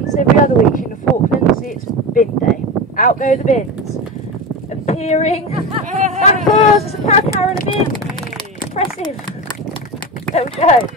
once every other week in the Falklands, it's bin day. Out go the bins. Appearing. Round of applause, it's a proud of bin. Impressive. There we go.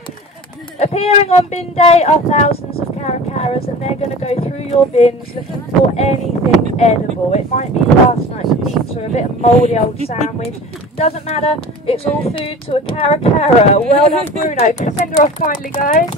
Appearing on bin day are thousands of caracaras and they're going to go through your bins looking for anything edible. It might be last night's pizza, a bit of mouldy old sandwich. Doesn't matter, it's all food to a caracara. Well done Bruno. Can send her off kindly guys?